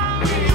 Peace.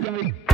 Bye, bye.